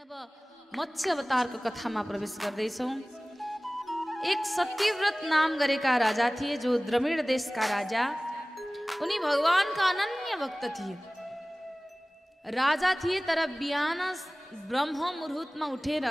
अब मत्स्य अवतारको कथामा प्रवेश गर्दैछौँ। एक सत्यव्रत नाम गरेका राजा थिए जो द्रविड देशका राजा। उनी भगवानका अनन्य भक्त थिए। राजा थिए तर बिहान ब्रह्म मुहुर्तमा उठेर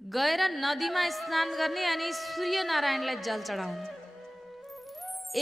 गएर नदीमा स्नान गर्ने अनि सूर्यनारायणलाई जल चढाउने।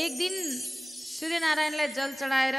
एक दिन सूर्यनारायणलाई जल चढाएर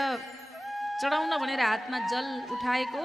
चढाउन भनेर हातमा जल उठाएको।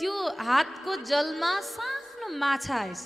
त्यो हातको जलमा सानो माछा आएछ।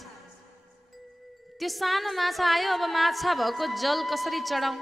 त्यो सानो माछा आयो अब माछा भएको जल कसरी चढाउँ?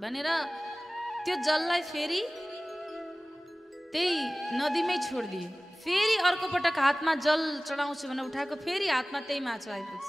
भनेर त्यो जललाई फेरि त्यही नदीमै छोडिदिए फेरि अर्को पटक हातमा जल चढाउँछु भनेर उठाएको फेरि हातमा त्यही माछा आइपुग्छ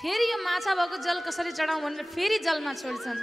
फेरि यो माछा भएको जल कसरी चढाउँ भनेर फेरि जलमा छोड्छन्।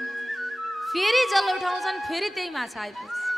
फेरि जल उठाउँछन् फेरि त्यही माछा आइपुग्छ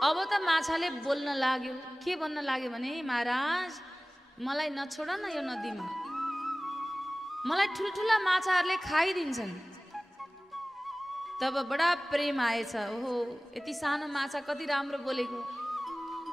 अब त माछाले बोल्न लाग्यो। के भन्न लाग्यो भने महाराज मलाई नछोड न यो नदीमा। मलाई ठुल्ठुला माछाहरूले खाइदिन्छन्। तब बडा प्रेम आएछ। ओहो यति सानो माछा कति राम्रो बोलेको।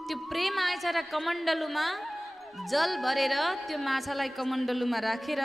त्यो प्रेम आएछ र कमण्डलुमा जल भरेर त्यो माछालाई कमण्डलुमा राखेर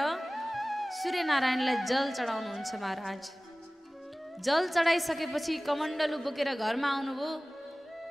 सूर्यनारायणलाई जल चढाउनुहुन्छ महाराज। जल चढाइसकेपछि कमण्डलु बोकेर घरमा आउनुभयो।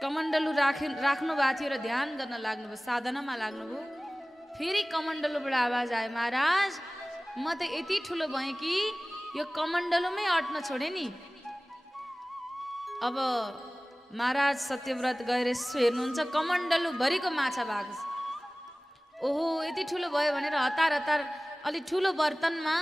कमण्डलु राखे राख्नु भएको थियो र ध्यान गर्न लाग्नुभयो साधनामा लाग्नुभयो। फेरि कमण्डलुबाट आवाज आयो महाराज म त यति ठुलो भएँ कि यो कमण्डलुमै अट्न छोडेँ नि? अब महाराज सत्यव्रत गएर यसो हेर्नुहुन्छ कमण्डलुभरिको माछा भएको छ। ओहो यति ठुलो भयो भनेर हतार हतार अलि ठुलो बर्तनमा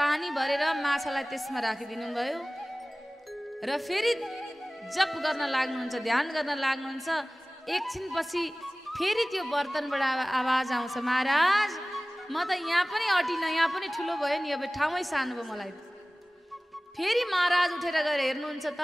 पानी भरेर माछालाई त्यसमा राखिदिनु भयो र फेरि जप गर्न लाग्नुहुन्छ ध्यान गर्न लाग्नुहुन्छ एकछिनपछि फेरि त्यो बर्तनबाट आवा- आवाज आउँछ महाराज म त यहाँ पनि अटिनँ यहाँ पनि ठुलो भयो नि अब ठाउँै सानो भयो मलाई फेरि महाराज उठेर गएर हेर्नुहुन्छ त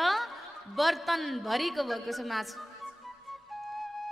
बर्तन भरिको भएको छ माछा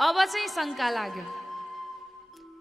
अब चाहिँ शङ्का लाग्यो।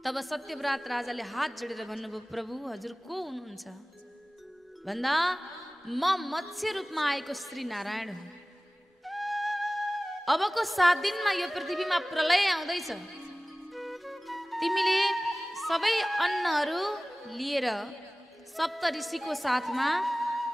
तब सत्यव्रत राजाले हात जोडेर भन्नुभयो प्रभु हजुर को हुनुहुन्छ? भन्दा म मत्स्य रूपमा आएको श्री नारायण हुँ। अबको सात दिनमा यो पृथ्वीमा प्रलय आउँदैछ। तिमीले सबै अन्नहरू लिएर सप्त ऋषिको साथमा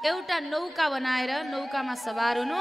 एउटा नौका बनाएर नौकामा सवार हुनु।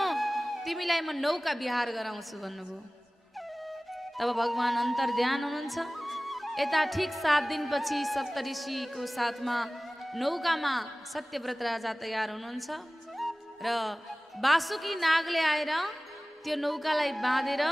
तिमीलाई म नौका विहार गराउँछु भन्नुभयो। तब भगवान् अन्तर ध्यान हुनुहुन्छ। यता ठिक सात दिनपछि सप्त ऋषिको साथमा नौकामा सत्यव्रत राजा तयार हुनुहुन्छ। र बासुकी नागले आएर त्यो नौकालाई बाँधेर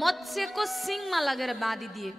मत्स्यको सिङमा लगेर बाँधिदिए।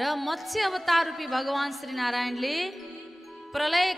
र मत्स्य अवतार रूपी भगवान् श्री नारायणले प्रलय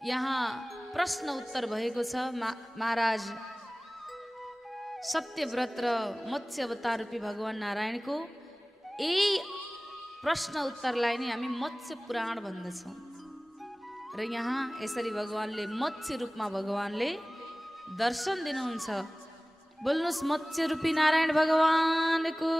यहाँ प्रश्न उत्तर भएको छ मा महाराज। सत्यव्रत र मत्स्य अवतार रूपी भगवान् नारायणको यही प्रश्न उत्तरलाई नै हामी मत्स्य पुराण भन्दछौँ। र यहाँ यसरी भगवान्ले मत्स्य रूपमा भगवान्ले दर्शन दिनुहुन्छ बोल्नुहोस् मत्स्य रूपी नारायण भगवानको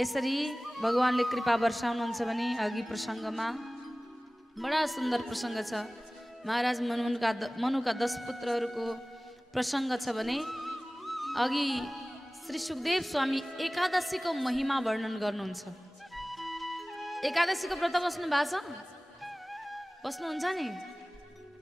यसरी भगवान्ले कृपा वर्षाउनुहुन्छ भने अघि प्रसङ्गमा। बडा सुन्दर प्रसङ्ग छ। महाराज मनुका मनुका दस पुत्रहरूको प्रसङ्ग छ भने अघि श्री सुखदेव स्वामी एकादशीको महिमा वर्णन गर्नुहुन्छ। एकादशीको व्रत बस्नु भएको छ? बस्नुहुन्छ नि?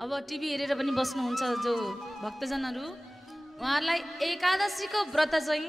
अब टिभी हेरेर पनि बस्नुहुन्छ जो भक्तजनहरू उहाँहरूलाई एकादशीको व्रत चाहिँ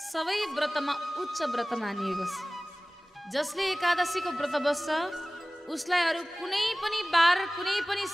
सबै व्रतमा उच्च व्रत मानिएको छ जसले एकादशीको व्रत बस्छ उसलाई अरू कुनै पनि बार कुनै पनि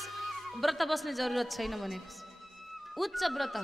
व्रत बस्ने जरुरत छैन भनेको छ उच्च व्रत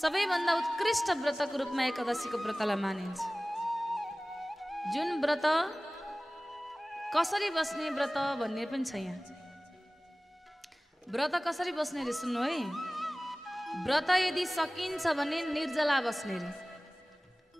सबैभन्दा उत्कृष्ट व्रतको रूपमा एकादशीको व्रतलाई मानिन्छ। जुन व्रत कसरी बस्ने व्रत भन्ने पनि छ यहाँ व्रत कसरी बस्ने रे सुन्नु है? व्रत यदि सकिन्छ भने निर्जला बस्ने रे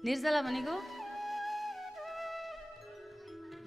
निर्जला भनेको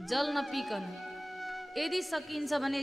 जल नपिकन। यदि सकिन्छ भने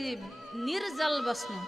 निर्जल बस्नु।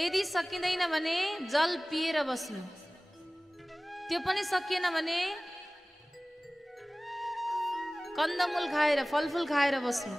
यदि सकिँदैन भने जल पिएर बस्नु। त्यो पनि सकिएन भने कन्दमूल खाएर फलफुल खाएर बस्नु।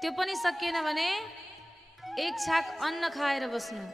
त्यो पनि सकिएन भने एक छाक अन्न खाएर बस्नु।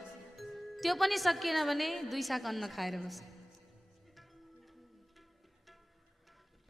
त्यो पनि सकिएन भने दुई साग अन्न खाएर बस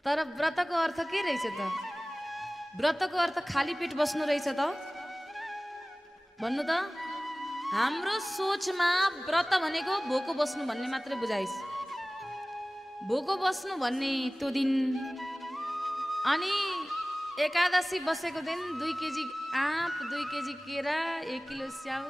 तर व्रतको अर्थ के रहेछ त? व्रतको अर्थ खाली पेट बस्नु रहेछ त? भन्नु त हाम्रो सोचमा व्रत भनेको भोको बस्नु भन्ने मात्रै बुझाइस्। भोको बस्नु भन्ने त्यो दिन। अनि एकादशी बसेको दिन दुई केजी आँप दुई केजी केरा एक किलो स्याउ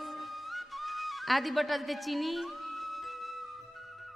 आधी जति चिनी।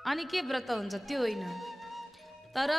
अनि के व्रत हुन्छ त्यो होइन। तर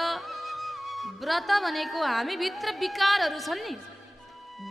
व्रत भनेको हामीभित्र विकारहरू छन् नि।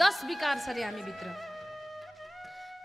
दस विकार छ अरे हामीभित्र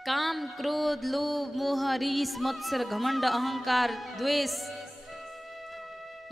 काम क्रोध लोभ मोह रिस मत्सर घमण्ड अहङ्कार द्वेष।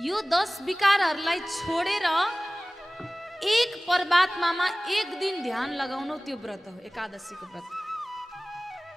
यो दस विकारहरूलाई छोडेर एक परमात्मामा एक दिन ध्यान लगाउनु त्यो व्रत हो एकादशीको व्रत।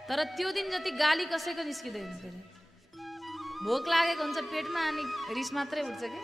तर त्यो दिन जति गाली कसैको निस्किँदैन फेरि। भोक लागेको हुन्छ पेटमा अनि रिस मात्रै उठ्छ कि?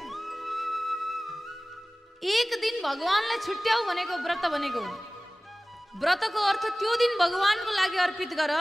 एक दिन भगवान्लाई छुट्याउ भनेको व्रत भनेको हो। व्रतको अर्थ त्यो दिन भगवान्को लागि अर्पित गर।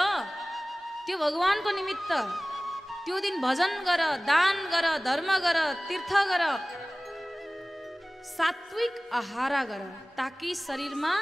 त्यो भगवान्को निमित्त त्यो दिन भजन गर दान गर धर्म गर तीर्थ गर। सात्विक आहार गर ताकि शरीरमा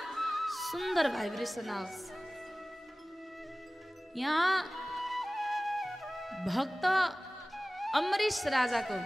सुन्दर भाइब्रेसन आओस्। यहाँ भक्त अमरीश राजाको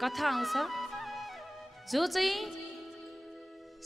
कथा आउँछ जो चाहिँ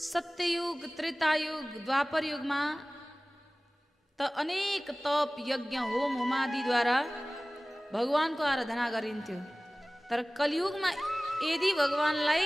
सत्ययुग त्रेतायुग द्वापर युगमा त अनेक तप यज्ञ होम होमादिद्वारा भगवान्को आराधना गरिन्थ्यो। तर कलियुगमा यदि भगवान्लाई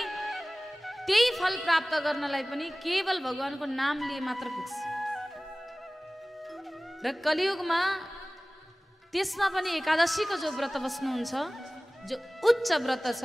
त्यही फल प्राप्त गर्नलाई पनि केवल भगवान्को नाम लिए मात्र पुग्छ। र कलियुगमा त्यसमा पनि एकादशीको जो व्रत बस्नुहुन्छ जो उच्च व्रत छ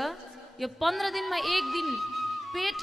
यो पन्ध्र दिनमा एक दिन पेट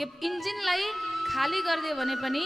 यो इन्जिनलाई खाली गरिदियो भने पनि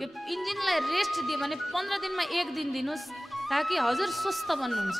यो इन्जिनलाई रेस्ट दियो भने पन्ध्र दिनमा एक दिन दिनुहोस् ताकि हजुर स्वस्थ बन्नुहुन्छ।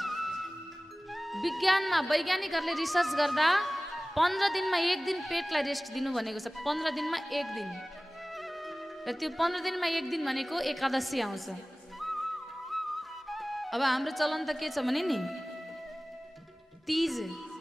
विज्ञानमा वैज्ञानिकहरूले रिसर्च गर्दा पन्ध्र दिनमा एक दिन पेटलाई रेस्ट दिनु भनेको छ। पन्ध्र दिनमा एक दिन। र त्यो पन्ध्र दिनमा एक दिन भनेको एकादशी आउँछ। अब हाम्रो चलन त के छ भने नि तिज।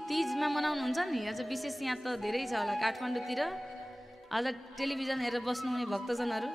तिजमा मनाउनुहुन्छ नि। अझ विशेष यहाँ त धेरै छ होला काठमाडौँतिर। अझ टेलिभिजन हेरेर बस्नुहुने भक्तजनहरू।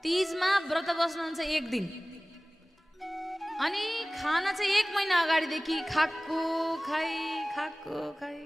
तिजमा व्रत बस्नुहुन्छ एक दिन। अनि खाना चाहिँ एक महिना अगाडिदेखि खाएको खाइ खाएको खाइ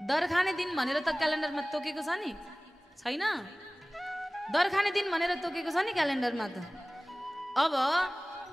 दर खाने दिन भनेर त क्यालेन्डरमा तोकेको छ नि। छैन? दर खाने दिन भनेर तोकेको छ नि क्यालेन्डरमा त। अब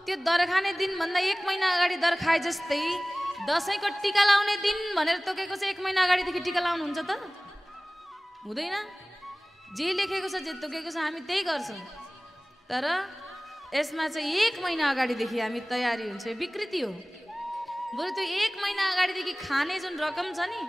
त्यो दर खाने दिनभन्दा एक महिना अगाडि दर खाए जस्तै दसैँको टिका लाउने दिन भनेर तोकेको छ एक महिना अगाडिदेखि टिका लाउनुहुन्छ त। हुँदैन? जे लेखेको छ जे तोकेको छ हामी त्यही गर्छौँ। तर यसमा चाहिँ एक महिना अगाडिदेखि हामी तयारी हुन्छ। यो विकृति हो। बरु त्यो एक महिना अगाडिदेखि खाने जुन रकम छ नि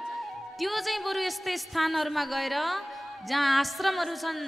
त्यो चाहिँ बरु यस्तै स्थानहरूमा गएर जहाँ आश्रमहरू छन्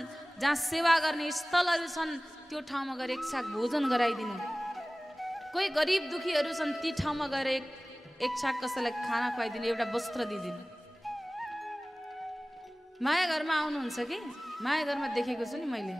जहाँ सेवा गर्ने स्थलहरू छन् त्यो ठाउँमा गएर एक साग भोजन गराइदिनु। कोही गरिब दुखीहरू छन् ती ठाउँमा गएर एक एक छाक कसैलाई खाना खुवाइदिनु एउटा वस्त्र दिइदिनु। माया घरमा आउनुहुन्छ कि? माया घरमा देखेको छु नि मैले।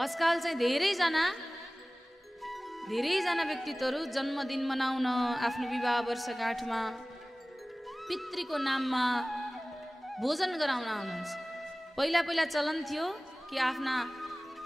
आजकल चाहिँ धेरैजना धेरैजना व्यक्तित्वहरू जन्मदिन मनाउन आफ्नो विवाह वर्षगाँठमा पितृको नाममा भोजन गराउन आउनुहुन्छ। पहिला पहिला चलन थियो कि आफ्ना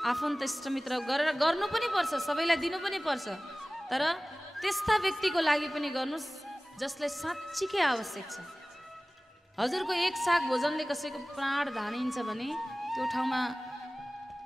आफन्त इष्टमित्र गरेर गर्नु पनि पर्छ सबैलाई दिनु पनि पर्छ। तर त्यस्ता व्यक्तिको लागि पनि गर्नुहोस् जसलाई साँच्चीकै आवश्यक छ। हजुरको एक साग भोजनले कसैको प्राण धानिन्छ भने त्यो ठाउँमा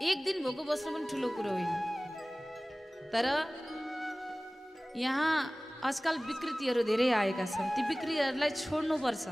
एक दिन भोको बस्नु पनि ठुलो कुरो होइन। तर यहाँ आजकल विकृतिहरू धेरै आएका छन्। ती विकृतिहरूलाई छोड्नुपर्छ।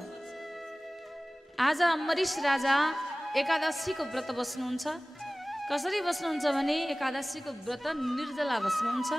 आज अम्बरीश राजा एकादशीको व्रत बस्नुहुन्छ। कसरी बस्नुहुन्छ भने एकादशीको व्रत निर्जला बस्नुहुन्छ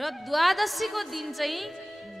र द्वादशीको दिन चाहिँ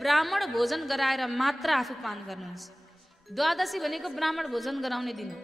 ब्राह्मण भोजन गराएर मात्र आफू पान गर्नुहुन्छ। द्वादशी भनेको ब्राह्मण भोजन गराउने दिन हो।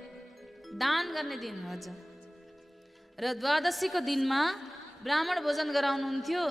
दान गर्ने दिन हो अझ र द्वादशीको दिनमा ब्राह्मण भोजन गराउनुहुन्थ्यो।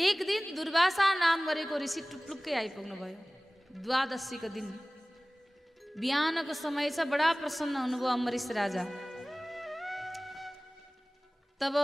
एक दिन दुर्वासा नाम गरेको ऋषि टुप्लुक्कै आइपुग्नु भयो द्वादशीको दिन। बिहानको समय छ बडा प्रसन्न हुनुभयो अम्बरीश राजा। तब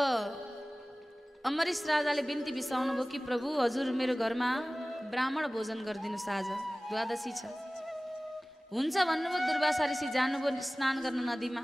अमरिस राजाले बिन्ती बिसाउनु भयो कि प्रभु हजुर मेरो घरमा ब्राह्मण भोजन गरिदिनुहोस् आज द्वादशी छ। हुन्छ भन्नुभयो दुर्वासा ऋषि जानुभयो स्नान गर्न नदीमा।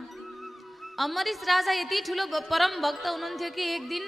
अमरिस राजा यति ठुलो परम भक्त हुनुहुन्थ्यो कि एक दिन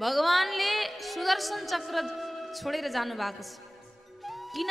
भगवानले सुदर्शन चक्र छोडेर जानु भएको छ। किन?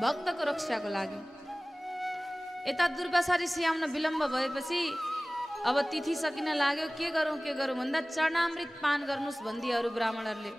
भक्तको रक्षाको लागि। यता दुर्वासा ऋषि आउन विलम्ब भएपछि अब तिथि सकिन लाग्यो। के गरौँ के गरौँ? भन्दा चरणामृत पान गर्नुहोस् भनिदिए अरू ब्राह्मणहरूले।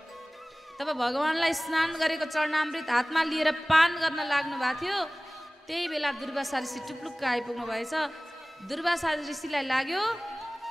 तब भगवान्लाई स्नान गरेको चरणामृत हातमा लिएर पान गर्न लाग्नु भएको थियो। त्यही बेला दुर्वासा ऋषि टुप्लुक्क आइपुग्नु भएछ। दुर्वासा ऋषिलाई लाग्यो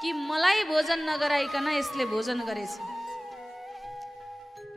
कि मलाई भोजन नगराइकन यसले भोजन गरेछ।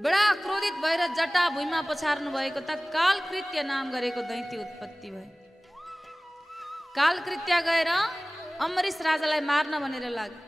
बडा क्रोधित भएर जटा भुइँमा पछार्नु भएको त कालकृत्य नाम गरेको दैत्य उत्पत्ति भयो। कालकृत्य गएर अम्बरीश राजालाई मार्न भनेर लाग्यो।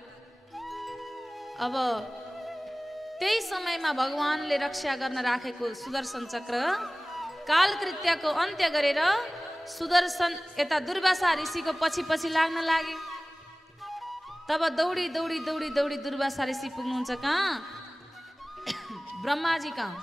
अब त्यही समयमा भगवानले रक्षा गर्न राखेको सुदर्शन चक्र कालकृत्यको अन्त्य गरेर सुदर्शन यता दुर्वासा ऋषिको पछि पछि लाग्न लाग्यो। तब दौडी दौडी दौडी दौडी दुर्वासा ऋषि पुग्नुहुन्छ कहाँ? ब्रह्माजी कहाँ?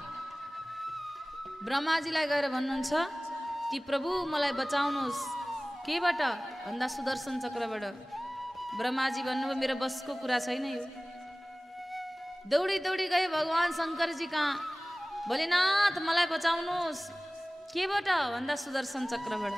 ब्रह्माजीलाई गएर भन्नुहुन्छ कि प्रभु मलाई बचाउनुहोस्। केबाट? भन्दा सुदर्शन चक्रबाट। ब्रह्माजी भन्नुभयो मेरो बसको कुरा छैन यो। दौडी दौडी गए भगवान् शङ्करजी कहाँ? भोलेनाथ मलाई बचाउनुहोस्। केबाट? भन्दा सुदर्शन चक्रबाट।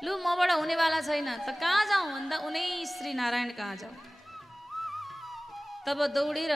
लु मबाट हुनेवाला छैन। त कहाँ जाउँ भन्दा उनै श्री नारायण कहाँ जाउँ तब दौडेर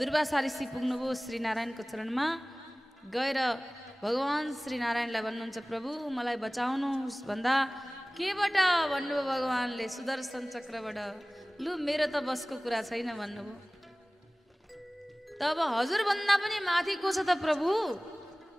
दुर्वासा ऋषि पुग्नुभयो श्री नारायणको चरणमा। गएर भगवान् श्री नारायणलाई भन्नुहुन्छ प्रभु मलाई बचाउनुहोस्। भन्दा केबाट भन्नुभयो भगवान्ले? सुदर्शन चक्रबाट। लु मेरो त बसको कुरा छैन भन्नुभयो। तब हजुरभन्दा पनि माथि को छ त प्रभु?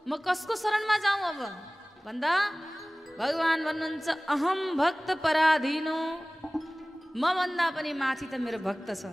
म कसको शरणमा जाउँ अब? भन्दा भगवान् भन्नुहुन्छ अहम भक्त पराधीनो। म भन्दा पनि माथि त मेरो भक्त छ।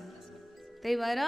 त्यही भएर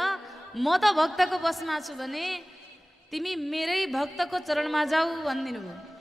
म त भक्तको बसमा छु भने तिमी मेरै भक्तको चरणमा जाऊ भनिदिनु भयो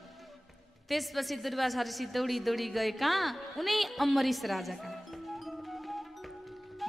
त्यसपछि दुर्वासा ऋषि दौडी दौडी गए कहाँ उनै अम्बरीश राजा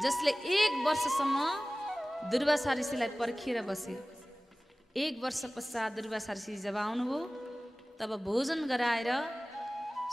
जसले एक वर्षसम्म दुर्वासा ऋषिलाई पर्खिएर बस्यो। एक वर्ष पश्चात दुर्वासा ऋषि जब आउनुभयो तब भोजन गराएर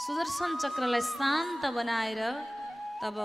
सुदर्शन चक्रलाई शान्त बनाएर तब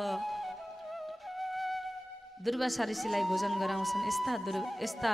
दुर्वासा ऋषिलाई भोजन गराउँछन्। यस्ता दुर् यस्ता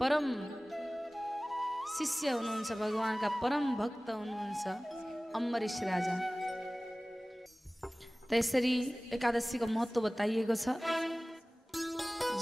परम शिष्य हुनुहुन्छ भगवान्का परम भक्त हुनुहुन्छ अम्बरीश राजा। त यसरी एकादशीको महत्त्व बताइएको छ।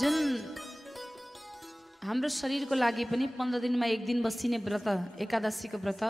जुन हाम्रो शरीरको लागि पनि पन्ध्र दिनमा एक दिन बसिने व्रत एकादशीको व्रत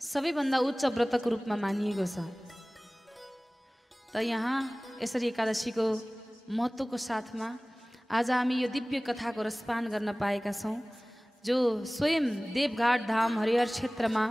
सबैभन्दा उच्च व्रतको रूपमा मानिएको छ। त यहाँ यसरी एकादशीको महत्त्वको साथमा आज हामी यो दिव्य कथाको रसपान गर्न पाएका छौँ। जो स्वयं देवघाट धाम हरिहर क्षेत्रमा।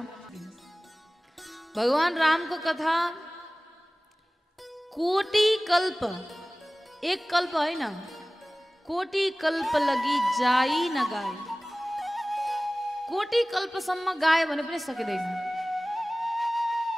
भगवान् रामको कथा कोटि कल्प एक कल्प होइन कोटि कल्प लगी जाई न गाए कोटि कल्पसम्म गायो भने पनि सकिँदैन।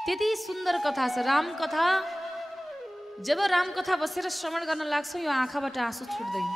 त्यति सुन्दर कथा छ। राम कथा जब राम कथा बसेर श्रवण गर्न लाग्छौँ यो आँखाबाट आँसु छुट्दैन।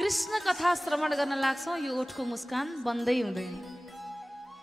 कृष्ण कथा श्रवण गर्न लाग्छौँ यो ओठको मुस्कान बन्दै हुँदैन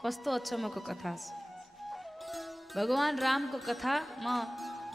कस्तो अचम्मको कथा छ भगवान् रामको कथा म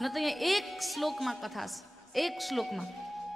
न त यहाँ एक श्लोकमा कथा छ एक श्लोकमा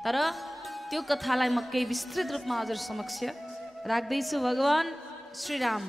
तर त्यो कथालाई म केही विस्तृत रूपमा हजुर समक्ष राख्दैछु भगवान् श्रीराम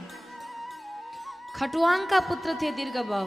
खटुवाङका पुत्र थिए दीर्घबाउ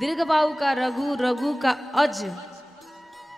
दीर्घबाउका रघु रघुका अज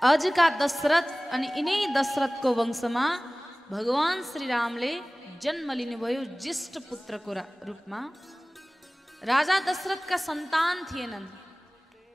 अजका दशरथ अनि यिनै दशरथको वंशमा भगवान् श्रीरामले जन्म लिनुभयो ज्येष्ठ पुत्रको रूपमा। राजा दशरथका सन्तान थिएनन्।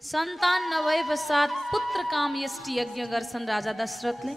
सन्तान नभए पश्चात पुत्र काम यष्टि यज्ञ गर्छन् राजा दशरथले।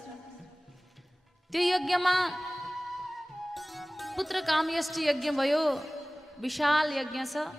त्यो यज्ञमा पुत्र काम यष्टि यज्ञ भयो विशाल यज्ञ छ।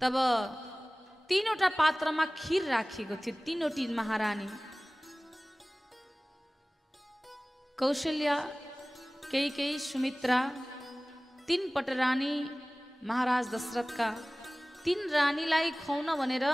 तब तिनवटा पात्रमा खिर राखिएको थियो तिनवटी महारानी। कौशल्या केही केही सुमित्रा तिन पटरानी महाराज दशरथका तिन रानीलाई खुवाउन भनेर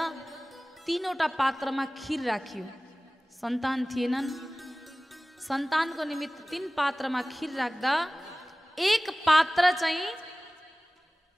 तिनवटा पात्रमा खिर राखियो। सन्तान थिएनन्। सन्तानको निमित्त तिन पात्रमा खिर राख्दा एक पात्र चाहिँ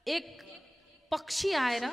एक पक्षी आएर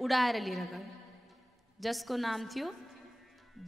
उडाएर लिएर गयो जसको नाम थियो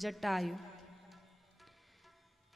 जटायु।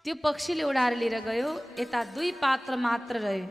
त्यो पक्षीले उडाएर लिएर गयो यता दुई पात्र मात्र रह्यो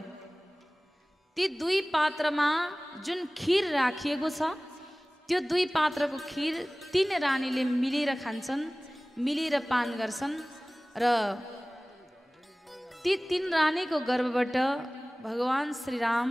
ती दुई पात्रमा जुन खिर राखिएको छ त्यो दुई पात्रको खिर तिन रानीले मिलेर खान्छन् मिलेर पान गर्छन् र ती तिन रानीको गर्भबाट भगवान् श्रीराम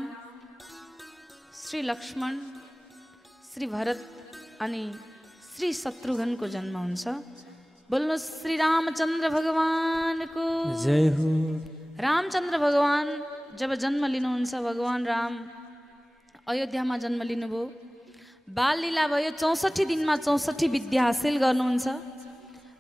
श्री लक्ष्मण श्री भरत अनि श्री शत्रुघ्नको जन्म हुन्छ। बोल्नु श्री रामचन्द्र भगवानको। जय हो। रामचन्द्र भगवान जब जन्म लिनुहुन्छ भगवान् राम अयोध्यामा जन्म लिनुभयो। बाल लीला भयो चौसठी दिनमा चौसठी विद्या हासिल गर्नुहुन्छ।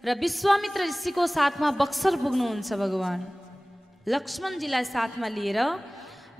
र विश्वामित्र ऋषिको साथमा बक्सर पुग्नुहुन्छ भगवान्। लक्ष्मणजीलाई साथमा लिएर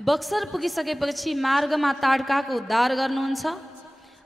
बक्सर पुगिसकेपछि मार्गमा ताडकाको उद्धार गर्नुहुन्छ।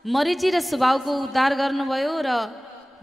मरिची र सुबाउको उद्धार गर्नुभयो र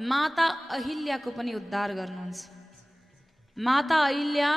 माता अहिल्याको पनि उद्धार गर्नुहुन्छ। माता अहिल्या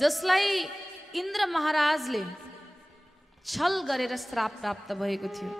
जसलाई इन्द्र महाराजले छल गरेर श्राप प्राप्त भएको थियो।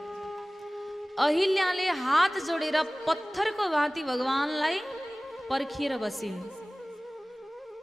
अहिल्याले हात जोडेर पत्थरको भाँति भगवान्लाई पर्खिएर बसिन्।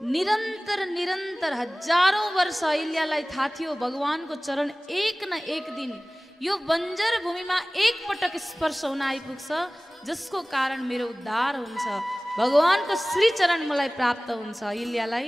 निरन्तर निरन्तर हजारौँ वर्ष अहिल्यालाई थाहा थियो भगवान्को चरण एक न एक दिन यो बन्जर भूमिमा एकपटक स्पर्श हुन आइपुग्छ जसको कारण मेरो उद्धार हुन्छ। भगवान्को श्रीचरण मलाई प्राप्त हुन्छ। अहिल्यालाई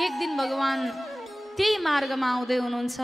एक दिन भगवान् त्यही मार्गमा आउँदै हुनुहुन्छ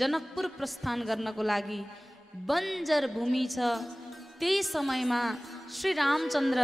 जनकपुर प्रस्थान गर्नको लागि। बन्जर भूमि छ। त्यही समयमा श्री रामचन्द्र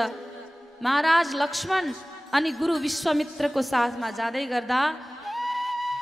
महाराज लक्ष्मण अनि गुरु विश्वामित्रको साथमा जाँदै गर्दा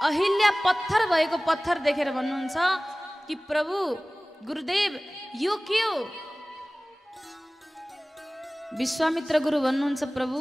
अहिल्या पत्थर भएको पत्थर देखेर भन्नुहुन्छ कि प्रभु गुरुदेव यो के हो विश्वामित्र गुरु भन्नुहुन्छ प्रभु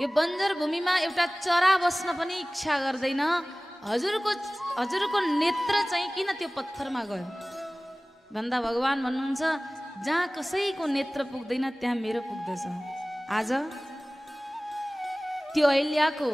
यो बन्जर भूमिमा एउटा चरा बस्न पनि इच्छा गर्दैन हजुरको हजुरको नेत्र चाहिँ किन त्यो पत्थरमा गयो भन्दा भगवान् भन्नुहुन्छ जहाँ कसैको नेत्र पुग्दैन त्यहाँ मेरो पुग्दछ आज त्यो अहिल्याको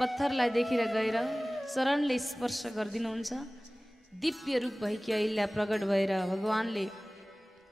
पत्थरलाई देखेर गएर चरणले स्पर्श गरिदिनुहुन्छ दिव्य रूप भएकी अहिल्या प्रकट भएर भगवान्ले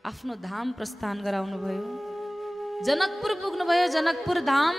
आफ्नो धाम प्रस्थान गराउनुभयो। जनकपुर पुग्नुभयो जनकपुर धाम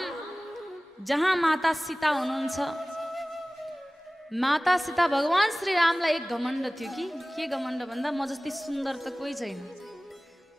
जहाँ माता सीता हुनुहुन्छ। माता सीता भगवान् श्री रामलाई एक घमण्ड थियो कि? के घमण्ड भन्दा म जति सुन्दर त कोही छैन।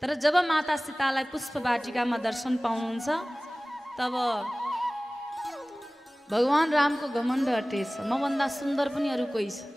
तर जब माता सीतालाई पुष्प वाटिकामा दर्शन पाउनुहुन्छ तब भगवान् रामको घमण्ड हटेछ मभन्दा सुन्दर पनि अरू कोही छ।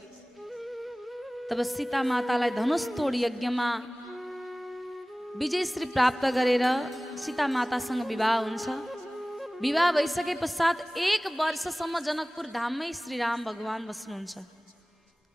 तब सीता मातालाई धनुष तोड यज्ञमा विजयश्री प्राप्त गरेर सीता मातासँग विवाह हुन्छ। विवाह भइसके पश्चात एक वर्षसम्म जनकपुर धाममै श्रीराम भगवान् बस्नुहुन्छ।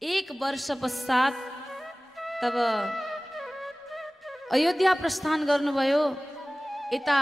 एक वर्ष पश्चात तब अयोध्या प्रस्थान गर्नुभयो। यता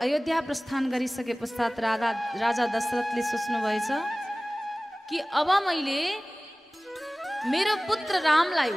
अयोध्या प्रस्थान गरिसके पश्चात राधा राजा दशरथले सोच्नुभएछ कि अब मैले मेरो पुत्र रामलाई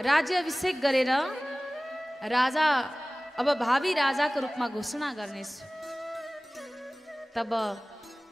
राज्याभिषेक गरेर राजा अब भावी राजाको रूपमा घोषणा गर्नेछु। तब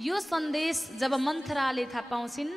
यो सन्देश जब मन्थराले थाहा पाउँछिन्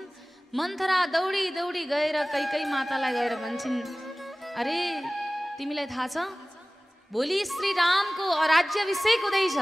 मन्थरा दौडी दौडी गएर कैकै मातालाई गएर भन्छन् अरे तिमीलाई थाहा छ भोलि श्री रामको राज्याभिषेक हुँदैछ।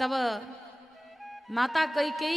तब माता कैकै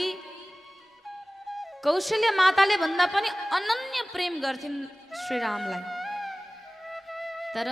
कौशल्य माताले भन्दा पनि अनन्य प्रेम गर्थिन् श्रीरामलाई। तर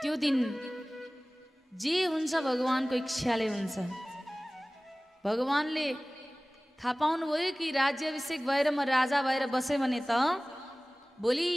त्यो दिन जे हुन्छ भगवान्को इच्छाले हुन्छ। भगवान्ले थाहा पाउनुभयो कि राज्याभिषेक भएर म राजा भएर बसेँ भने त भोलि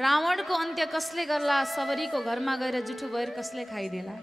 रावणको अन्त्य कसले गर्ला सबरीको घरमा गएर जुठो भएर कसले खाइदेला?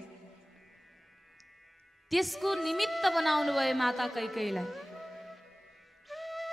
त्यसको निमित्त बनाउनु भयो माता कैकैलाई।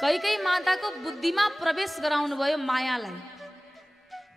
कैकै माताको बुद्धिमा प्रवेश गराउनु भयो मायालाई।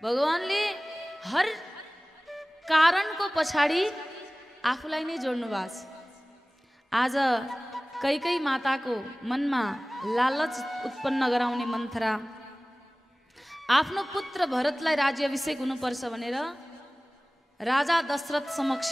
भगवान्ले हर कारणको पछाडि आफूलाई नै जोड्नु भएको छ। आज कैकै माताको मनमा लालच उत्पन्न गराउने मन्थरा आफ्नो पुत्र भरतलाई राज्याभिषेक हुनुपर्छ भनेर राजा दशरथ समक्ष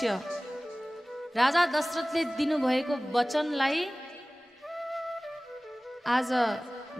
राजा दशरथले दिनुभएको वचनलाई आज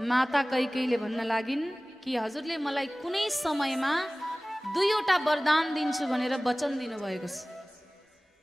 माता कैकेयीले भन्न लागिन् कि हजुरले मलाई कुनै समयमा दुईवटा वरदान दिन्छु भनेर वचन दिनुभएको छ।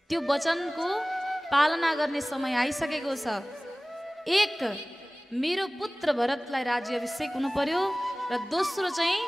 त्यो वचनको पालना गर्ने समय आइसकेको छ। एक मेरो पुत्र भरतलाई राज्य अभिषेक हुनु पर्यो र दोस्रो चाहिँ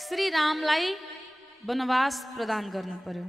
श्री रामलाई वनवास प्रदान गर्नु पर्यो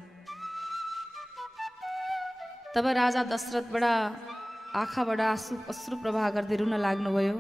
तब राजा दशरथबाट आँखाबाट आँसु अश्रु प्रवाह गर्दै रुन लाग्नुभयो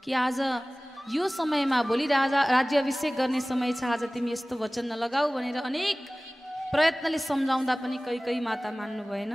कि आज यो समयमा भोलि राजा राज्य अभिषेक गर्ने समय छ। आज तिमी यस्तो वचन नलगाऊ भनेर अनेक प्रयत्नले सम्झाउँदा पनि कहीँ कहीँ माता मान्नु भएन।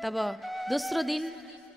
तब दोस्रो दिन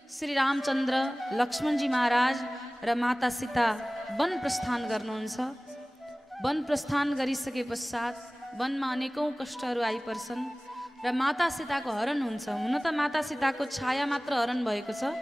श्री रामचन्द्र लक्ष्मणजी महाराज र माता सीता वन प्रस्थान गर्नुहुन्छ। वन प्रस्थान गरिसके पश्चात वनमा अनेकौँ कष्टहरू आइपर्छन्। र माता सीताको हरण हुन्छ। हुन त माता सीताको छाया मात्र हरण भएको छ।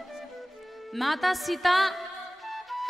माता सीता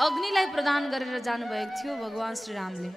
अग्निलाई प्रदान गरेर जानुभएको थियो भगवान् श्रीरामले।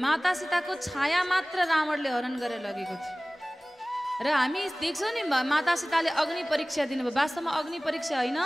माता सीताको छाया मात्र रावणले हरण गरेर लगेको थियो। र हामी देख्छौँ नि माता सीताले अग्नि परीक्षा दिनुभयो। वास्तवमा अग्नि परीक्षा होइन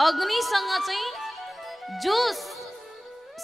अग्निसँग चाहिँ जो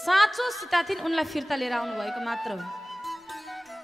साँचो सीता थिइन् उनलाई फिर्ता लिएर आउनुभएको मात्र हो।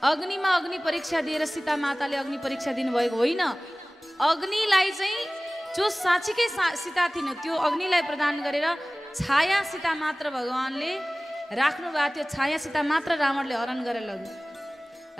अग्निमा अग्नि परीक्षा दिएर सीता माताले अग्नि परीक्षा दिनुभएको होइन। अग्निलाई चाहिँ जो साँच्चीकै सा सीता थिइन् त्यो अग्निलाई प्रदान गरेर छाया सीता मात्र भगवान्ले राख्नु भएको थियो। छाया सीता मात्र रावणले हरण गरेर लग्यो।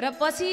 र पछि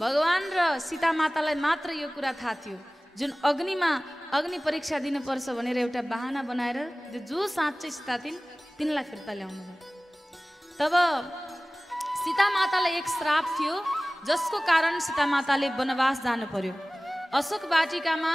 भगवान् र सीता मातालाई मात्र यो कुरा थाहा थियो जुन अग्निमा अग्नि परीक्षा दिनुपर्छ भनेर एउटा बाहना बनाएर जो साँच्चै सीता थिइन् तिनलाई फिर्ता ल्याउनु भयो तब सीता मातालाई एक श्राप थियो जसको कारण सीता माताले वनवास जानु पर्यो अशोक वाटिकामा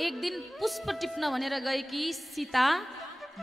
एक दिन पुष्प टिप्न भनेर गएकी सीता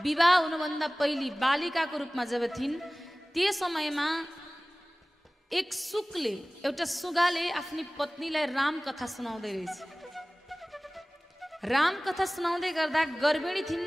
विवाह हुनुभन्दा पहिले बालिकाको रूपमा जब थिइन् त्यो समयमा एक सुकले एउटा सुगाले आफ्नी पत्नीलाई राम कथा सुनाउँदै रहेछ। राम कथा सुनाउँदै गर्दा गर्भिणी थिइन्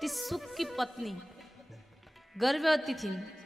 ती सुककी पत्नी। गर्भवती थिइन्।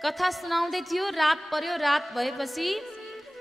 कथा सुनाउँदै थियो। रात पर्यो रात भएपछि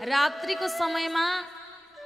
रात्रिको समयमा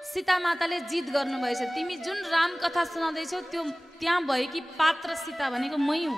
सीता माताले जिद गर्नुभएछ तिमी जुन राम कथा सुनाउँदैछौ त्यो त्यहाँ भएकी पात्र सीता भनेको मै हुँ।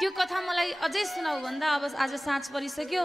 त्यो कथा मलाई अझै सुनाऊ भन्दा अब आज साँझ परिसक्यो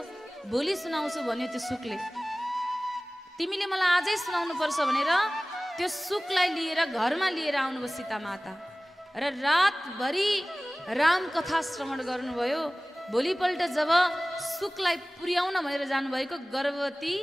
भोलि सुनाउँछु भन्यो त्यो सुकले। तिमीले मलाई आजै सुनाउनु पर्छ भनेर त्यो सुकलाई लिएर घरमा लिएर आउनुभयो सीता माता र रातभरि राम कथा श्रवण गर्नुभयो। भोलिपल्ट जब सुकलाई पुर्याउन भनेर जानुभएको गर्भवती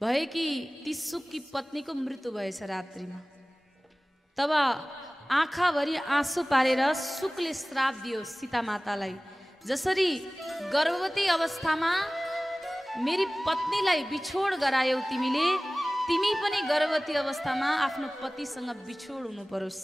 भएकी ती सुककी पत्नीको मृत्यु भएछ रात्रिमा। तब आँखाभरि आँसु पारेर सुकले श्राप दियो सीता मातालाई जसरी गर्भवती अवस्थामा मेरी पत्नीलाई बिछोड गरायौ तिमीले तिमी पनि गर्भवती अवस्थामा आफ्नो पतिसँग बिछोड हुनु परोस्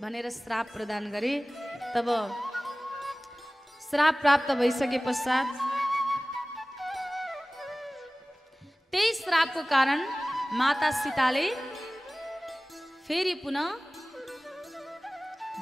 भनेर श्राप प्रदान गरे। तब श्राप प्राप्त भइसके पश्चात त्यही श्रापको कारण माता सीताले फेरि पुनः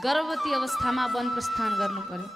गर्भवती अवस्थामा वन प्रस्थान गर्नु पर्यो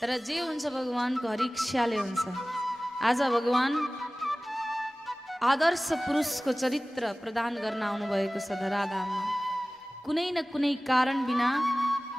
तर जे हुन्छ भगवान्को हरिक्षाले हुन्छ। आज भगवान् आदर्श पुरुषको चरित्र प्रदान गर्न आउनुभएको छ धराधाममा। कुनै न कुनै कारण बिना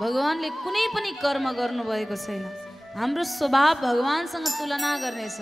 भगवान्ले कुनै पनि कर्म गर्नुभएको छैन। हाम्रो स्वभाव भगवान्सँग तुलना गर्नेछ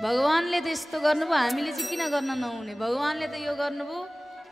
भगवान्ले त यस्तो गर्नुभयो हामीले चाहिँ किन गर्न नहुने? भगवान्ले त यो गर्नुभयो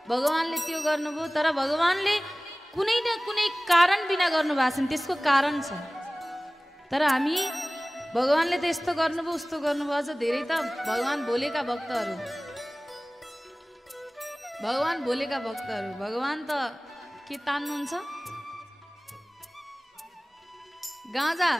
भगवान्ले त्यो गर्नुभयो तर भगवान्ले कुनै न कुनै कारण बिना गर्नुभएको छैन। त्यसको कारण छ। तर हामी भगवान्ले त यस्तो गर्नुभयो उस्तो गर्नुभयो अझ धेरै त भगवान् भोलेका भक्तहरू। भगवान् भोलेका भक्तहरू। भगवान् त के तान्नुहुन्छ? गाँजा।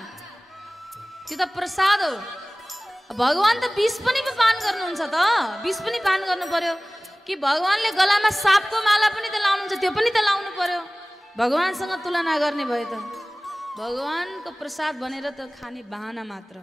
त्यो त प्रसाद हो। भगवान् त विष पनि पो पान गर्नुहुन्छ त। विष पनि पान गर्नु पर्यो। कि भगवान्ले गलामा सापको माला पनि त लाउनुहुन्छ त्यो पनि त लाउनु पर्यो। भगवान्सँग तुलना गर्ने भयो त। भगवान्को प्रसाद भनेर त खाने बाहना मात्र।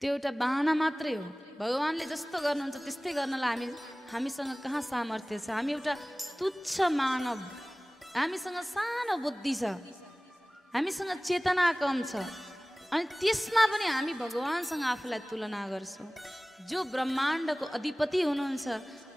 त्यो एउटा बाहना मात्रै हो। भगवान्ले जस्तो गर्नुहुन्छ त्यस्तै गर्नलाई हामी हामीसँग कहाँ सामर्थ्य छ? हामी एउटा तुच्छ मानव। हामीसँग सानो बुद्धि छ। हामीसँग चेतना कम छ। अनि त्यसमा पनि हामी भगवान्सँग आफूलाई तुलना गर्छौँ। जो ब्रह्माण्डको अधिपति हुनुहुन्छ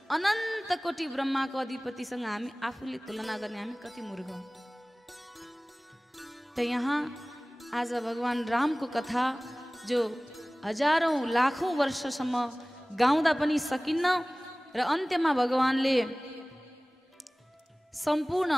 अनन्त कोटि ब्रह्माको अधिपतिसँग हामी आफूले तुलना गर्ने हामी कति मूर्ख त यहाँ आज भगवान् रामको कथा जो हजारौँ लाखौँ वर्षसम्म गाउँदा पनि सकिन्न र अन्त्यमा भगवान्ले सम्पूर्ण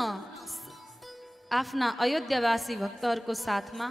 आफ्ना अयोध्यावासी भक्तहरूको साथमा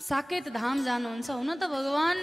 साकेत धाम जानुहुन्छ हुन त भगवान्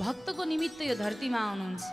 भक्तको निमित्त यो धरतीमा आउनुहुन्छ।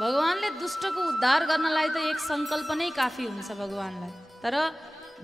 भगवान्ले दुष्टको उद्धार गर्नलाई त एक सङ्कल्प नै काफी हुन्छ भगवान्लाई। तर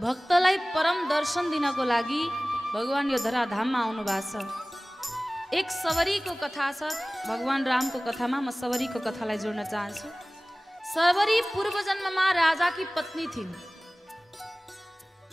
भक्तलाई परम दर्शन दिनको लागि भगवान् यो धराधाममा आउनु भएको छ। एक सवरीको कथा छ। भगवान् रामको कथामा म सवरीको कथालाई जोड्न चाहन्छु। सवरी पूर्व जन्ममा राजाकी पत्नी थिइन्।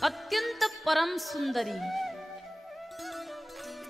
अत्यन्त परम सुन्दरी।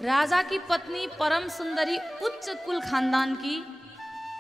राजाकी पत्नी परम सुन्दरी उच्च कुल खानदानकी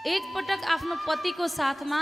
एकपटक आफ्नो पतिको साथमा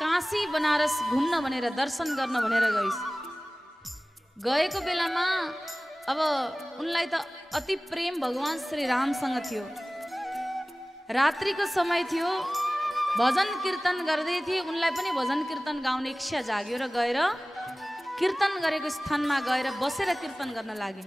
काशी बनारस घुम्न भनेर दर्शन गर्न भनेर गइस्। गएको बेलामा अब उनलाई त अति प्रेम भगवान् श्री रामसँग थियो। रात्रिको समय थियो भजन कीर्तन गर्दै थिए। उनलाई पनि भजन कीर्तन गाउने इच्छा जाग्यो र गएर कीर्तन गरेको स्थानमा गएर बसेर कीर्तन गर्न लागे।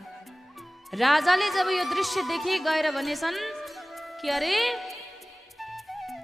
राजाले जब यो दृश्य देखे गएर भनेछन् कि अरे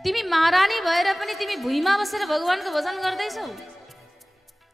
तिमी महारानी भएर पनि तिमी भुइँमा बसेर भगवान्को भजन गर्दैछौ।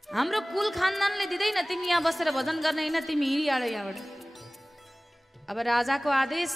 हाम्रो कुल खानदानले दिँदैन तिमी यहाँ बसेर भजन गर्ने होइन तिमी हिँडिहाल यहाँबाट। अब राजाको आदेश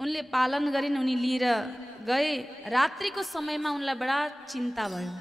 उनले पालन गरिन् उनी लिएर गए। रात्रिको समयमा उनलाई बडा चिन्ता भयो।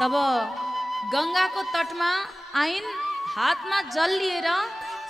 तब गङ्गाको तटमा आइन् हातमा जल लिएर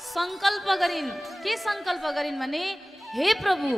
सङ्कल्प गरिन्। के सङ्कल्प गरिन् भने हे प्रभु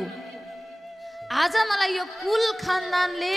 आज मलाई यो कुल खानदानले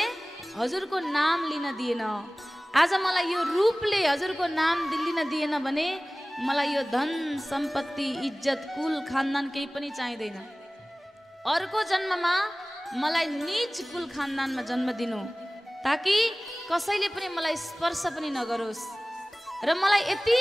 हजुरको नाम लिन दिएन। आज मलाई यो रूपले हजुरको नाम लिन दिएन भने मलाई यो धन सम्पत्ति इज्जत कुल खानदान केही पनि चाहिँदैन। अर्को जन्ममा मलाई निज कुल खानदानमा जन्म दिनु ताकि कसैले पनि मलाई स्पर्श पनि नगरोस्। र मलाई यति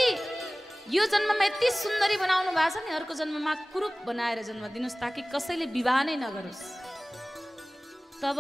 यो जन्ममा यति सुन्दरी बनाउनु भएको छ नि अर्को जन्ममा कुरूप बनाएर जन्म दिनुहोस् ताकि कसैले विवाह नै नगरोस्। तब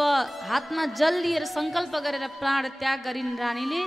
हातमा जल लिएर सङ्कल्प गरेर प्राण त्याग गरिन् रानीले।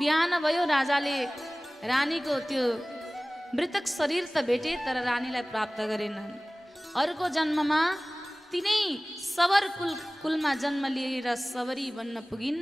बिहान भयो राजाले रानीको त्यो मृतक शरीर त भेटे तर रानीलाई प्राप्त गरेनन्। अर्को जन्ममा तिनै सबर कुल कुलमा जन्म लिएर सबरी बन्न पुगिन्।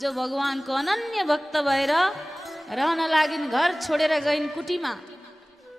जो भगवान्को अनन्य भक्त भएर रहन लागिन् घर छोडेर गइन् कुटीमा।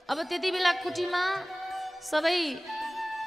अब त्यति बेला कुटीमा सबै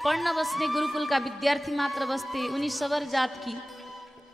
पढ्न बस्ने गुरुकुलका विद्यार्थी मात्र बस्थे उनी सबर जातकी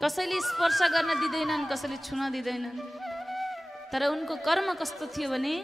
कसैले स्पर्श गर्न दिँदैनन् कसैले छुन दिँदैनन्। तर उनको कर्म कस्तो थियो भने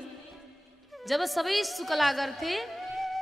जब सबै सुकला गर्थे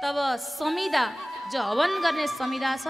तब समिदा जो हवन गर्ने समिदा छ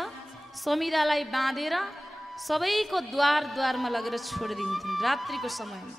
समिदालाई बाँधेर सबैको द्वार द्वारमा लगेर छोडिदिन्थिन् रात्रिको समयमा।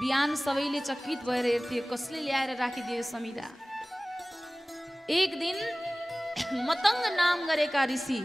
बिहान सबैले चकित भएर हेर्थे कसले ल्याएर राखिदियो समिदा एक दिन मतङ्ग नाम गरेका ऋषि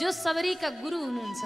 जो सबरीका गुरु हुनुहुन्छ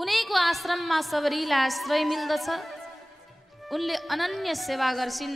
उनैको आश्रममा सबरीलाई आश्रय मिल्दछ। उनले अनन्य सेवा गर्छिन्।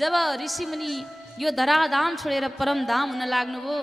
जब ऋषिमुनि यो धराधाम छोडेर परम धाम हुन लाग्नुभयो।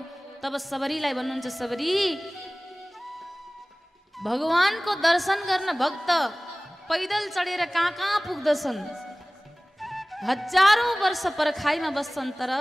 तब सबरीलाई भन्नुहुन्छ सबरी भगवानको दर्शन गर्न भक्त पैदल चढेर कहाँ कहाँ पुग्दछन्? हजारौँ वर्ष पर्खाइमा बस्छन् तर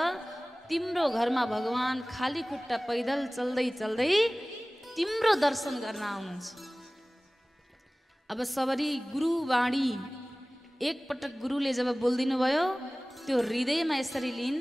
तिम्रो घरमा भगवान् खाली खुट्टा पैदल चल्दै चल्दै तिम्रो दर्शन गर्न आउनुहुन्छ। अब सबरी गुरु वाणी एकपटक गुरुले जब बोलिदिनु भयो त्यो हृदयमा यसरी लिन्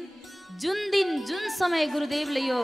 जुन दिन जुन समय गुरुदेवले यो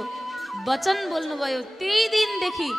वचन बोल्नुभयो त्यही दिनदेखि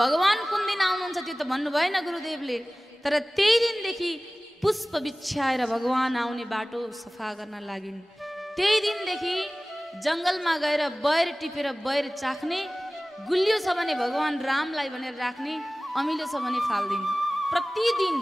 भगवान् कुन दिन आउनुहुन्छ त्यो त भन्नु भएन गुरुदेवले तर त्यही दिनदेखि पुष्प बिछ्याएर भगवान् आउने बाटो सफा गर्न लागिन्। त्यही दिनदेखि जङ्गलमा गएर बैर टिपेर बैर चाख्ने गुलियो छ भने भगवान् रामलाई भनेर राख्ने अमिलो छ भने फाल्दिन्। प्रतिदिन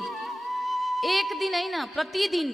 एक दिन होइन प्रतिदिन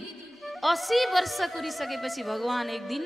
असी वर्ष कुरिसकेपछि भगवान् एक दिन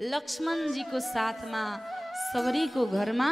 लक्ष्मणजीको साथमा सबरीको घरमा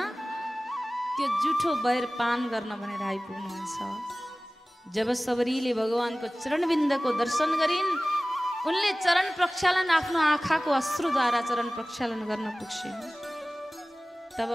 त्यो जुठो बैर पान गर्न भनेर आइपुग्नुहुन्छ। जब सबरीले भगवान्को चरणविन्दको दर्शन गरिन् उनले चरण प्रक्षालन आफ्नो आँखाको अश्रुद्वारा चरण प्रक्षालन गर्न पुग्छिन्। तब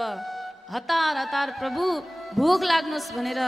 हतार हतार प्रभु भोग लाग्नुहोस् भनेर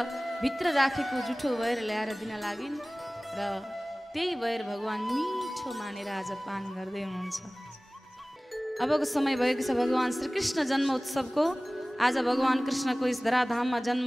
भित्र राखेको जुठो भएर ल्याएर दिन लागिन् र त्यही भएर भगवान् मिठो मानेर आज पान गर्दै हुनुहुन्छ। अबको समय भएको छ भगवान् श्रीकृष्ण जन्म उत्सवको। आज भगवान् कृष्णको यस धराधाममा जन्म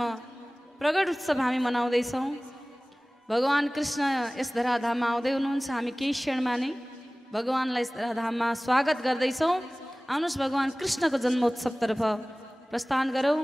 प्रगट उत्सव हामी मनाउँदैछौँ। भगवान् कृष्ण यस धराधाममा आउँदै हुनुहुन्छ। हामी केही क्षणमा नै भगवान्लाई यस धराधाममा स्वागत गर्दैछौँ। आउनुहोस् भगवान् कृष्णको जन्मोत्सवतर्फ प्रस्थान गरौँ।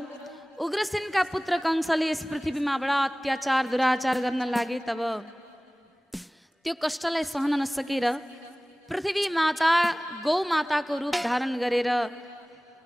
उग्रसेनका पुत्र कंसले यस पृथ्वीमा बडा अत्याचार दुराचार गर्न लागे तब त्यो कष्टलाई सहन नसकेर पृथ्वी माता गौ माताको रूप धारण गरेर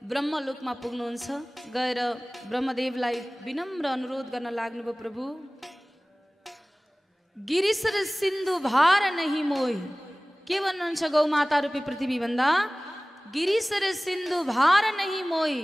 ब्रह्मलोकमा पुग्नुहुन्छ। गएर ब्रह्मदेवलाई विनम्र अनुरोध गर्न लाग्नुभयो प्रभु। गिरिसर सिन्धु भार नही मोही। के भन्नुहुन्छ गौ माता रूपी पृथ्वी भन्दा गिरिसर सिन्धु भार नही मोही।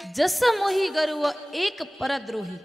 जस मोही गरु एक परद्रोही।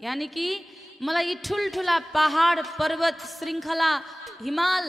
यानि कि मलाई यी ठुल्ठुला पहाड पर्वत श्रृङ्खला हिमाल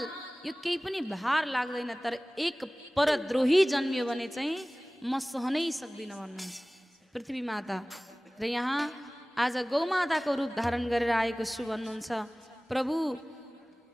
यो केही पनि भार लाग्दैन तर एक परद्रोही जन्मियो भने चाहिँ म सहनै सक्दिनँ भन्नुहुन्छ। पृथ्वी माता र यहाँ आज गौमाताको रूप धारण गरेर आएको छु भन्नुहुन्छ। प्रभु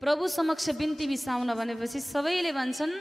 प्रभु समक्ष बिन्ती बिसाउन भनेपछि सबैले भन्छन्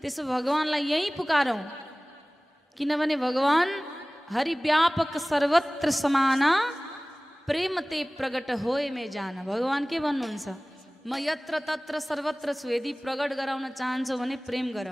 त्यसो भगवान्लाई यहीँ पुकारौँ। किनभने भगवान् हरिव्यापक सर्वत्र समाना प्रेम ते प्रगट होए मे जान। भगवान् के भन्नुहुन्छ? म यत्र तत्र सर्वत्र छु यदि प्रगट गराउन चाहन्छौ भने प्रेम गर।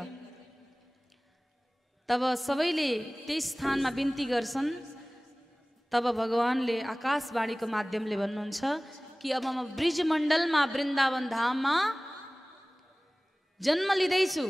तब सबैले त्यही स्थानमा बिन्ती गर्छन्। तब भगवान्ले आकाशवाणीको माध्यमले भन्नुहुन्छ कि अब म ब्रिजमण्डलमा वृन्दावन धाममा जन्म लिँदैछु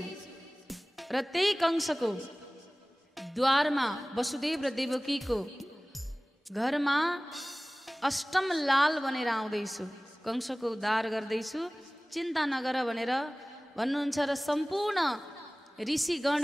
र त्यही कंसको द्वारमा वसुदेव र देवकीको घरमा अष्टम लाल बनेर आउँदैछु। कंसको उद्धार गर्दैछु। चिन्ता नगर भनेर भन्नुहुन्छ र सम्पूर्ण ऋषिगण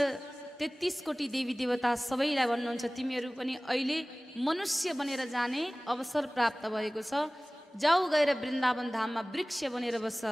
तेत्तिस कोटी देवी देवता सबैलाई भन्नुहुन्छ तिमीहरू पनि अहिले मनुष्य बनेर जाने अवसर प्राप्त भएको छ। जाऊ गएर वृन्दावन धाममा वृक्ष बनेर बस्छ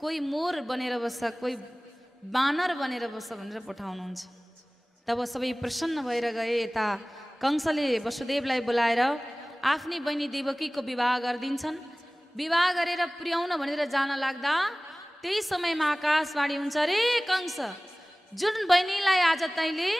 कोही मोर बनेर बस्छ कोही बानर बनेर बस्छ भनेर पठाउनुहुन्छ। तब सबै प्रसन्न भएर गए यता कंसले वसुदेवलाई बोलाएर आफ्नी बहिनी देवकीको विवाह गरिदिन्छन्। विवाह गरेर पुर्याउन भनेर जान लाग्दा त्यही समयमा आकाशवाणी हुन्छ रे कंस जुन बहिनीलाई आज तैँले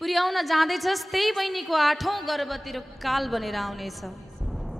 पुर्याउन जाँदैछस् त्यही बहिनीको आठौँ गर्भतिर काल बनेर आउनेछ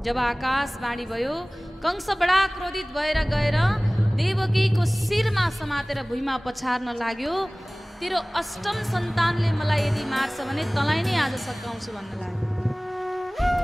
जब आकाशवाणी भयो कंस बडा क्रोधित भएर गएर देवकीको शिरमा समातेर भुइँमा पछार्न लाग्यो तेरो अष्टम सन्तानले मलाई यदि मार्छ भने तँलाई नै आज सकाउँछु भन्न लाग्यो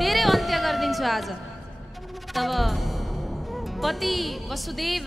तेरै अन्त्य गरिदिन्छु आज तब पति वसुदेव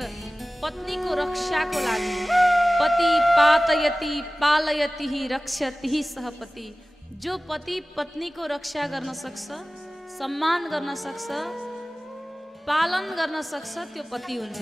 पत्नीको रक्षाको लागि। पति पातयति पालयति रक्षति सहपति जो पति पत्नीको रक्षा गर्न सक्छ सम्मान गर्न सक्छ पालन गर्न सक्छ त्यो पति हुन्छ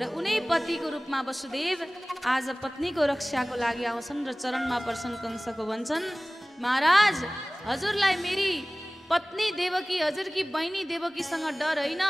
र उनै पतिको रूपमा वसुदेव आज पत्नीको रक्षाको लागि आउँछन् र चरणमा पर्छन् कंसको भन्छन् महाराज हजुरलाई मेरी पत्नी देवकी हजुरकी बहिनी देवकीसँग डर होइन।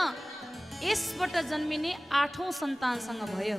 यसबाट जन्मिने आठौँ सन्तानसँग भयो।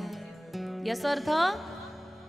यसर्थ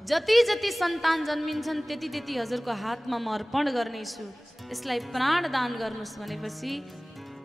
जति जति सन्तान जन्मिन्छन् त्यति त्यति हजुरको हातमा म अर्पण गर्नेछु। यसलाई प्राण दान गर्नुहोस् भनेपछि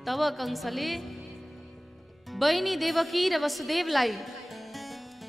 तब कंसले बहिनी देवकी र वसुदेवलाई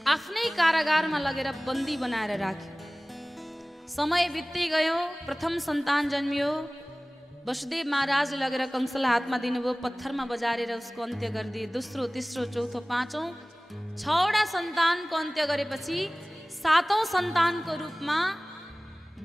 आफ्नै कारागारमा लगेर बन्दी बनाएर राख्यो। समय बित्दै गयो प्रथम सन्तान जन्मियो। वसुदेव महाराजले लगेर कंसलाई हातमा दिनुभयो पत्थरमा बजारेर उसको अन्त्य गरिदिए। दोस्रो तेस्रो चौथो पाँचौँ छवटा सन्तानको अन्त्य गरेपछि सातौँ सन्तानको रूपमा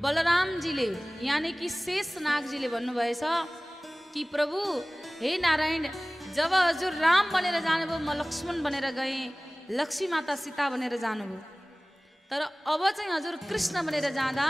बलरामजीले यानि कि शेष नागजीले भन्नुभएछ कि प्रभु हे नारायण जब हजुर राम बनेर जानुभयो म लक्ष्मण बनेर गएँ लक्ष्मी माता सीता बनेर जानुभयो। तर अब चाहिँ हजुर कृष्ण बनेर जाँदा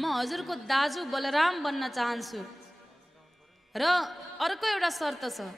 म हजुरको दाजु बलराम बन्न चाहन्छु। र अर्को एउटा शर्त छ।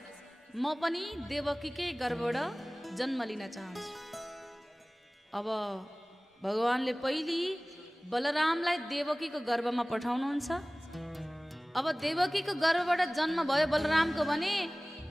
म पनि देवकीकै गर्भबाट जन्म लिन चाहन्छु। अब भगवान्ले पहिले बलरामलाई देवकीको गर्भमा पठाउनुहुन्छ। अब देवकीको गर्भबाट जन्म भयो बलरामको भने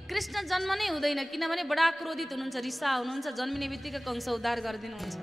कृष्ण जन्म नै हुँदैन किनभने बडा क्रोधित हुनुहुन्छ रिसा हुनुहुन्छ जन्मिने बित्तिकै कंस उद्धार गरिदिनुहुन्छ।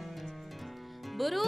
बरु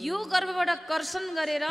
यो गर्भबाट कर्षण गरेर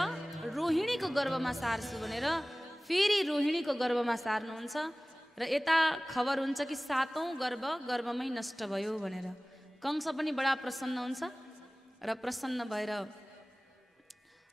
रोहिणीको गर्भमा सार्छु भनेर फेरि रोहिणीको गर्भमा सार्नुहुन्छ र यता खबर हुन्छ कि सातौँ गर्भ गर्भमै नष्ट भयो भनेर। कंस पनि बडा प्रसन्न हुन्छ र प्रसन्न भएर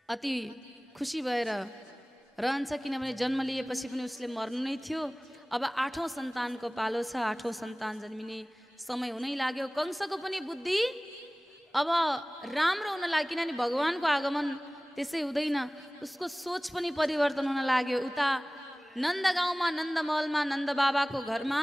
अति खुसी भएर रहन्छ किनभने जन्म लिएपछि पनि उसले मर्नु नै थियो। अब आठौँ सन्तानको पालो छ आठौँ सन्तान जन्मिने समय हुनै लाग्यो। कंसको पनि बुद्धि अब राम्रो हुन लाग्यो किनभने भगवान्को आगमन त्यसै हुँदैन। उसको सोच पनि परिवर्तन हुन लाग्यो। उता नन्द गाउँमा नन्दमहलमा नन्द बाबाको घरमा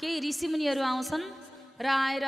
केही ऋषिमुनिहरू आउँछन् र आएर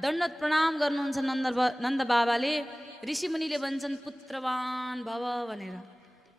दण्डत प्रणाम गर्नुहुन्छ नन्द नन्द बाबाले। ऋषिमुनिले भन्छन् पुत्रवान भव भनेर।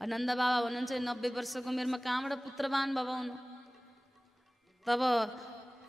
नन्द बाबा भन्नुहुन्छ नब्बे वर्षको उमेरमा कहाँबाट पुत्रवान भव हुनु? तब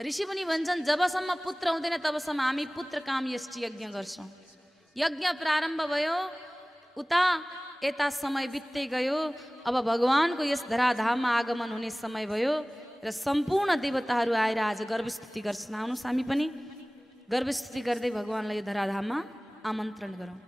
ऋषिमुनि भन्छन् जबसम्म पुत्र हुँदैन तबसम्म हामी पुत्र काम यष्टि यज्ञ गर्छौँ। यज्ञ प्रारम्भ भयो उता यता समय बित्दै गयो। अब भगवान्को यस धराधाममा आगमन हुने समय भयो र सम्पूर्ण देवताहरू आएर आज गर्भस्तुति गर्छन्। आउनुहोस् हामी पनि गर्भस्तुति गर्दै भगवान्लाई यो धराधाममा आमन्त्रण गरौँ।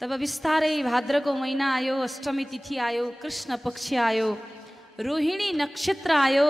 तब बिस्तारै भाद्रको महिना आयो अष्टमी तिथि आयो कृष्ण पक्ष आयो रोहिणी नक्षत्र आयो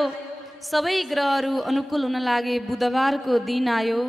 सबै ग्रहहरू अनुकूल हुन लागे बुधबारको दिन आयो।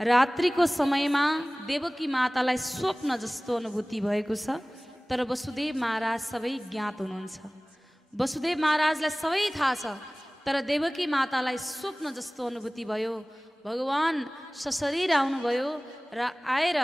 रात्रिको समयमा देवकी मातालाई स्वप्न जस्तो अनुभूति भएको छ तर वसुदेव महाराज सबै ज्ञात हुनुहुन्छ। वसुदेव महाराजलाई सबै थाहा छ तर देवकी मातालाई स्वप्न जस्तो अनुभूति भयो। भगवान् सशरीर आउनुभयो र आएर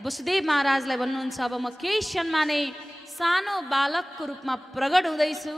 वसुदेव महाराजलाई भन्नुहुन्छ अब म केही क्षणमा नै सानो बालकको रूपमा प्रगट हुँदैछु।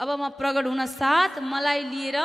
अब म प्रगट हुन साथ मलाई लिएर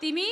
तिमी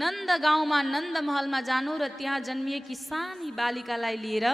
नन्द गाउँमा नन्द महलमा जानु र त्यहाँ जन्मिएकी सानी बालिकालाई लिएर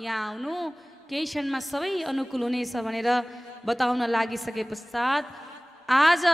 यहाँ आउनु। केही क्षणमा सबै अनुकूल हुनेछ भनेर बताउन लागिसके पश्चात आज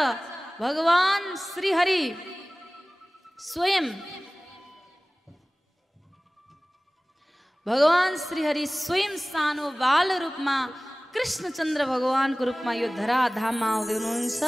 भगवान् श्रीहरि स्वयं भगवान् श्रीहरि स्वयं सानो बाल रूपमा कृष्णचन्द्र भगवान्को रूपमा यो धराधाममा आउँदै हुनुहुन्छ।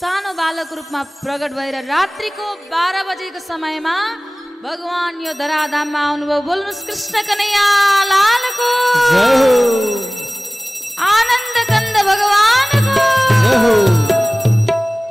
सानो बालकको रूपमा प्रकट भएर रात्रिको बाह्र बजेको समयमा भगवान् यो धराधाममा आउनुभयो। बोल्नुहोस् कृष्ण कन्हैया लालको। आनन्द कन्द भगवानको।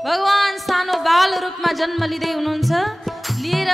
भगवान् सानो बाल रूपमा जन्म लिँदै हुनुहुन्छ। लिएर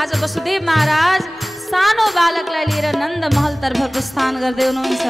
आज वसुदेव महाराज सानो बालकलाई लिएर नन्द महलतर्फ प्रस्थान गर्दै हुनुहुन्छ।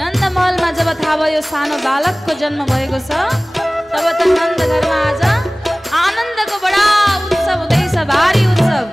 नन्द महलमा जब थाहा भयो सानो बालकको जन्म भएको छ तब त नन्द घरमा आज आनन्दको बडा उत्सव हुँदैछ भारी उत्सव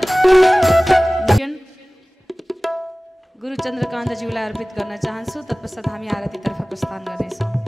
गुरु चन्द्रकान्तज्यूलाई अर्पित गर्न चाहन्छु तत्पश्चात हामी आरतीतर्फ प्रस्थान गर्नेछौँ